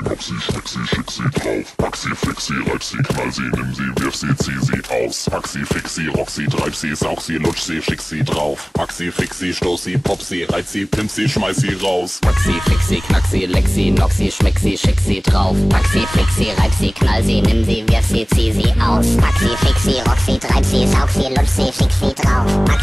Roxy, Moxy, schmeck sie, schick sie drauf. Pack sie, fix sie, reib sie, knall sie, nimm sie, wirf sie, zieh sie aus. Pack sie, fix sie, rock sie, treib sie, saug sie, lutsch sie, schick sie drauf. Pack sie, fix sie, stoß sie, pop sie, reiz sie, pimp sie, schmeiß sie raus. Pack sie, fix sie, knack sie, leck sie, knock sie, schmeck sie, schick sie drauf. Pack sie, fix sie, reib sie, knall sie, nimm sie, wirf sie, zieh sie aus. Pack sie, fix sie, rock sie, treib sie, saug sie, lutsch sie, schick sie drauf. Pack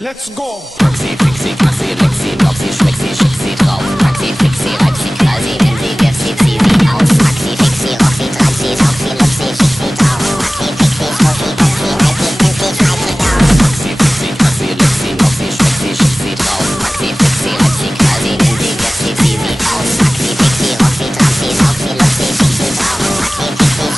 Let's go.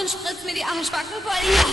Und spritz mir die Arschbacken voll. Ja.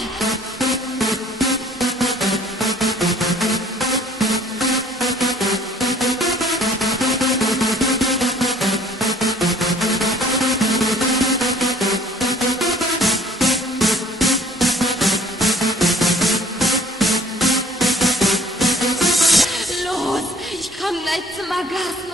Los, ich komm gleich zum Orgasmus.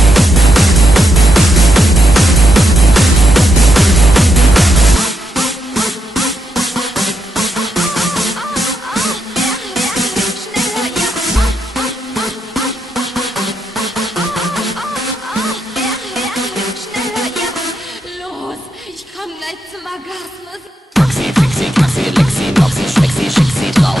Gleich zum Orgasmus. Pack sie, fix sie, knack sie, leck sie, knock sie, schmeck sie, schick sie drauf.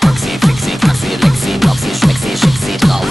Pack sie, fix sie, knack sie, leck sie, knock sie, schmeck sie, schick drauf.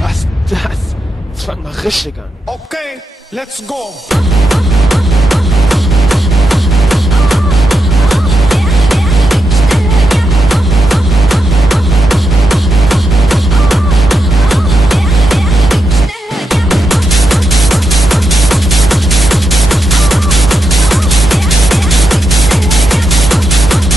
Was das? Das mal richtig. Okay, let's go.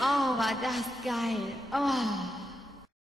Oh, war das geil. Oh.